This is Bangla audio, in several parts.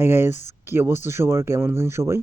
হাই গাইস কী অবস্থা সবার? কেমন আছেন সবাই?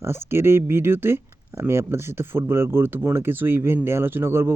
আজকের এই ভিডিওতে আমি আপনাদের সাথে ফুটবলের গুরুত্বপূর্ণ কিছু ইভেন্ট নিয়ে আলোচনা করব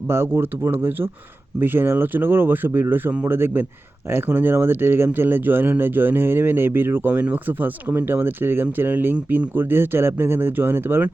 বা- গুরুত্বপূর্ণ কিছু বিষয় নিয়ে আলোচনা করব। অবশ্যই ভিডিওটা সম্পূর্ণ দেখবেন। আর এখনও যারা আমাদের টেলিগ্রাম চ্যানেলে জয়েন হয়ে জয়েন হয়ে নেবেন। এই ভিডিওর কমেন্ট বক্সে ফার্স্ট কমেন্টে আমাদের টেলিগ্রাম চ্যানেলের লিঙ্ক পিন করে দিয়েছে চাইলে আপনি এখান থেকে জয়েন হতে পারবেন।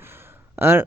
আর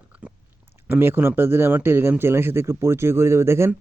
আমি এখন আপনাদের আমার টেলিগ্রাম চ্যানেলের সাথে একটু পরিচয় করে দেবো। দেখেন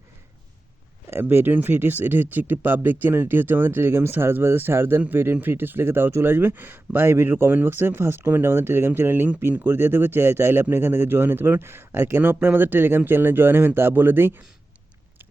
বেটুইন ফ্রি টিপস এটি হচ্ছে একটি পাবলিক চ্যানেল এটি হচ্ছে আমাদের টেলিগ্রাম সার্চ বাজে সার্চ দেন বেটুইন ফ্রি টিপস লিখে তাও চলে আসবে। বা এই ভিডিওর কমেন্ট বক্সে ফার্স্ট কমেন্ট আমাদের টেলিগ্রাম চ্যানেল লিঙ্ক পিন করে দিয়ে দেবে চাইলে আপনি এখান থেকে জয়েন হতে পারবেন। আর কেন আপনি আমাদের টেলিগ্রাম চ্যানেলে জয়েন হবেন তা বলে দিই।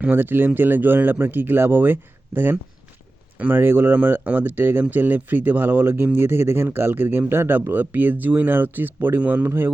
আমাদের টেলিগ্রাম চ্যানেলে জয়েন হলে আপনার কী কী লাভ হবে? দেখেন, আমরা রেগুলার আমার আমাদের টেলিগ্রাম চ্যানেলে ফ্রিতে ভালো ভালো গেম দিয়ে থেকে। দেখেন, কালকের গেমটা ডাব্লু পিএসজি উইন আর হচ্ছে স্পোর্টিং ওয়ান ওয়ান ফাইভ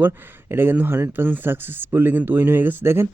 এটা কিন্তু হান্ড্রেড পার্সেন্ট সাকসেসফুলি কিন্তু উইন হয়ে গেছে। দেখেন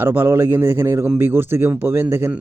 আরও ভালো ভালো গেম দেখেন, এরকম বিগোর্সি গেম পাবেন, দেখেন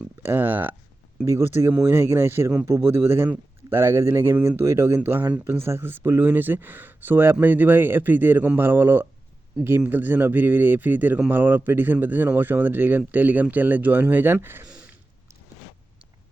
বিগোর্সি গেম উইন হয় কিনা, সেরকম প্রভু দিব। দেখেন, তার আগের দিনে গেম কিন্তু এটাও কিন্তু হান্ড্রেড পার্সেন্ট সাকসেসফুলি উইন হয়েছে। সো ভাই, আপনি যদি ভাই ফ্রিতে এরকম ভালো ভালো গেম খেলতেছেন বা ফ্রি ফ্রি ফ্রিতে এরকম ভালো ভালো প্রেডিকশন পেতেছেন, অবশ্যই আমাদের টেলিগ্রাম টেলিগ্রাম চ্যানেলে জয়েন হয়ে যান।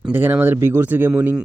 দেখেন, আমাদের বিগোর্সি গেম উইনিং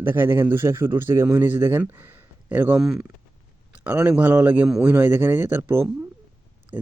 দেখায়, দেখেন, দুশো একশো টুর্সি গেম উইন হয়েছে, দেখেন। এরকম আরও অনেক ভালো ভালো গেম উইন হয়, দেখেন এই যে, তার প্রো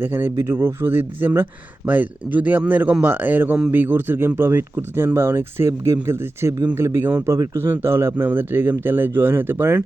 দেখেন এই ভিডিও প্রুফ দিয়ে দিচ্ছি আমরা। ভাই, যদি আপনি এরকম এরকম বি কোর্সের গেম প্রফিট করতে চান বা অনেক সেফ গেম খেলতে সেফ গেম খেলে বিগ অ্যামাউন্ট প্রফিট করতে চান, তাহলে আপনি আমাদের টেলিগ্রাম চ্যানেলে জয়েন হতে পারেন।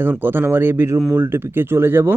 এখন কথা না বাড়িয়ে ভিডিওর মূল টপিকে চলে যাব।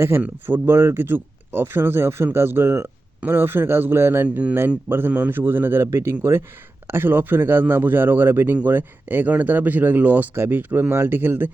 দেখেন ফুটবলের কিছু অপশান আছে অপশান কাজগুলো মানে অপশানের কাজগুলো নাইনটি নাইন পার্সেন্ট মানুষ বোঝে না, যারা বেটিং করে। আসলে অপশানের কাজ না বুঝে আরও কারা বেটিং করে। এই কারণে তারা বেশিরভাগ লস খায়। বিশেষ করে মাল্টি খেলতে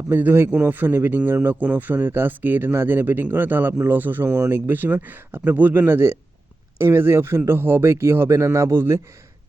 আপনি যদি ভাই কোনো অপশানে বেটিং করেন বা কোনো অপশানের কাজ কি এটা না জেনে বেটিং করেন, তাহলে আপনার লস হওয়ার সম্ভাবনা অনেক বেশি। মানে আপনি বুঝবেন না যে এই ম্যাচে এই অপশানটা হবে কি হবে না না বুঝলে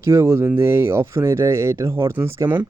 কীভাবে বুঝবেন যে এই অপশানে এটা, এটার হওয়ার চান্স কেমন?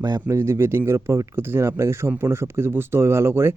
ভাই, আপনি যদি বেটিং করে প্রফিট করতে চান, আপনাকে সম্পূর্ণ সব কিছু বুঝতে হবে ভালো করে।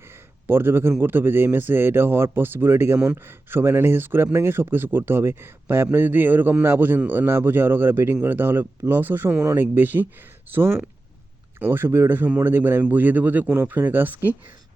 পর্যবেক্ষণ করতে হবে যে ম্যাচে এটা হওয়ার পসিবিলিটি কেমন। সব অ্যানালিসিস করে আপনাকে সব কিছু করতে হবে। ভাই, আপনি যদি ওরকম না বোঝেন, না বুঝে আরও কারা বেটিং করেন তাহলে লস হওয়ার সম্ভাবনা অনেক বেশি। সো অবশ্য ভিডিওটা সম্পূর্ণ দেখবেন। আমি বুঝিয়ে দেবো যে কোন অপশনের কাজ কি।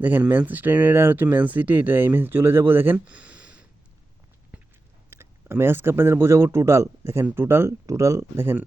দেখেন ম্যানচেস্টার ইউনাইটেড হচ্ছে ম্যান সিটি এটা ম্যাচে চলে যাব, দেখেন। আমি আজকে আপনাদের বোঝাবো টোটাল দেখেন টোটাল টোটাল দেখেন,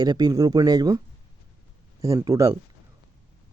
এটা পিন করে উপরে নিয়ে আসব। দেখেন total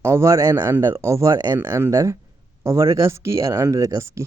over and under over and under ওভারের কাজ কী আর আন্ডারের কাজ কী?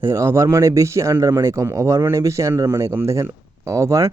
দেখেন ওভার মানে বেশি আন্ডার মানে কম। ওভার মানে বেশি আন্ডার মানে কম। দেখেন ওভার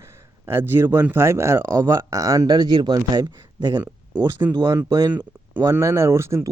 জিরো পয়েন্ট ফাইভ আর over under zero point five দেখেন ওর্স কিন্তু ওয়ান পয়েন্ট ওয়ান নাইন আর ওর্স কিন্তু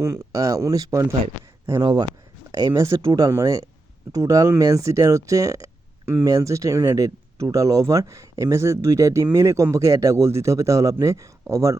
উনিশ পয়েন্ট ফাইভ দেখেন ওভার এই ম্যাচে টোটাল মানে টোটাল ম্যান সিটার হচ্ছে ম্যানচেস্টার ইউনাইটেড টোটাল ওভার এই ম্যাচে দুইটা টিম মিলে কমপক্ষে একটা গোল দিতে হবে। তাহলে আপনি ওভার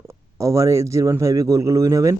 ওভারে জিরো পয়েন্ট ফাইভে গোলগুলো উইন হবেন।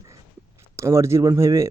ওভার জিরো পয়েন্ট ফাইভে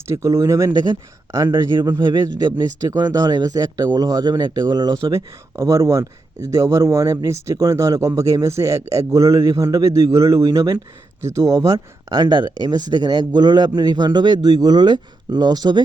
স্টেক করলে উইন হবেন। দেখেন আন্ডার জিরো পয়েন্ট ফাইভে যদি আপনি স্টেক করেন, তাহলে ম্যাচে একটা গোল হওয়া যাবে না, একটা গোলে লস হবে। ওভার ওয়ান যদি ওভার ওয়ানে আপনি স্টেক করেন, তাহলে কমপক্ষে ম্যাচে এক এক গোল হলে রিফান্ড হবে, দুই গোল হলে উইন হবেন। যেহেতু ওভার আন্ডার ম্যাচে দেখেন, এক গোল হলে আপনি রিফান্ড হবে, দুই গোল হলে লস হবে।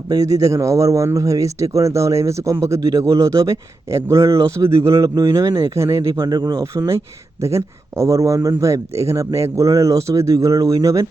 আপনি যদি দেখেন ওভার ওয়ান ফাইভ স্টেক করেন, তাহলে ম্যাচে কমপক্ষে দুইটা গোল হতে হবে। এক গোল হলে লস হবে, দুই গোল হলে আপনি উইন হবেন, এখানে রিফান্ডের কোনো অপশন নাই। দেখেন ওভার ওয়ান পয়েন্ট ফাইভ এখানে আপনি এক গোল হলে লস হবে, দুই গোল হলে উইন হবেন।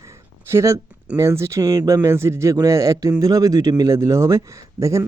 সেটা ম্যান সিটি বা ম্যান সিটি যে কোনো এক টিম দিলে হবে দুইটা মিলে দিলে হবে। দেখেন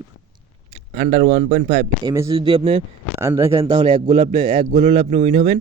আন্ডার ওয়ান পয়েন্ট ফাইভ এম এসে যদি আপনি আন্ডার খেলেন, তাহলে এক গোল আপনি, এক গোল হলে আপনি উইন হবেন,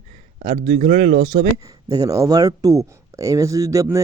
আর দুই গোল হলে লস হবে। দেখেন ওভার টু এম এসে যদি আপনি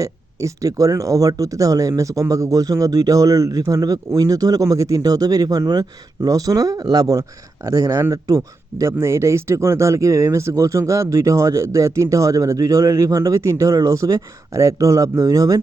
স্টেক করেন ওভার টুতে তাহলে ম্যাচে কমপক্ষে গোল সংখ্যা দুইটা হলে রিফান্ড হবে উইন হতে হলে কমপক্ষে তিনটা হতে হবে রিফান্ড মানে লসও না লাভও না। আর দেখেন আন্ডার টু যদি আপনি এটা স্টেক করেন, তাহলে কি ম্যাচে গোল সংখ্যা দুইটা হওয়া তিনটা হওয়া যাবে না, দুইটা হলে রিফান্ড হবে, তিনটা হলে লস হবে, আর একটা হলে আপনি উইন হবেন,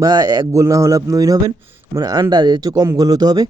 বা এক গোল না হলে আপনি উইন হবেন মানে আন্ডার এর কম গোল হতে হবে।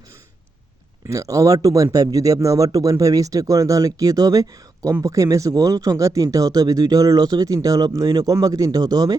ওভার টু পয়েন্ট ফাইভ যদি আপনি over two point five stake করেন, তাহলে কী হতে হবে? কমপক্ষে ম্যাচে গোল সংখ্যা তিনটা হতে হবে, দুইটা হলে লস হবে, তিনটা হলে আপনি উইনে কম বাকি তিনটা হতে হবে।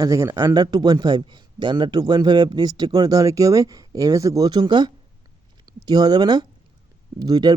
আর দেখেন under two point five under two point five আপনি স্টেক করেন তাহলে কী হবে? এম ম্যাচে গোল সংখ্যা কী হওয়া যাবে না? দুইটার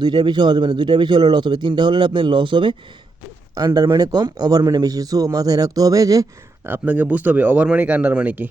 দুইটার বেশি হওয়া যাবে না। দুইটার বেশি হলে লস হবে। তিনটা হলে আপনার লস হবে। আন্ডার মানে কম ওভার মানে বেশি। সো মাথায় রাখতে হবে যে আপনাকে বুঝতে হবে ওভার মানে কি আন্ডার মানে কি।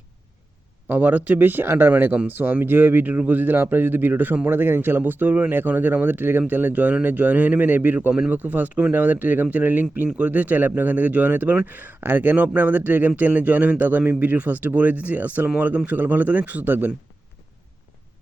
ওভার হচ্ছে বেশি আন্ডার মানে কম। সো আমি যেভাবে ভিডিওটা বুঝিয়ে দিলাম আপনি যদি ভিডিওটা সম্পূর্ণ দেখেন ইনশাল্লাহ বুঝতে পারবেন। এখনও যারা আমাদের টেলিগ্রাম চ্যানেলে জয়েন হয়ে জয়েন হয়ে নেবেন। এই ভিডিওর কমেন্ট বক্সে ফার্স্ট কমেন্ট আমাদের টেলিগ্রাম চ্যানেলের লিঙ্ক পিন করে দিতে চাইলে আপনি ওখান থেকে জয়েন হতে পারবেন। আর কেন আপনি আমাদের টেলিগ্রাম চ্যানেলে জয়েন হবেন, তা তো আমি ভিডিওর ফার্স্টে বলে দিচ্ছি আসসালামু আলাইকুম, সকাল ভালো থাকেন, সুস্থ থাকবেন।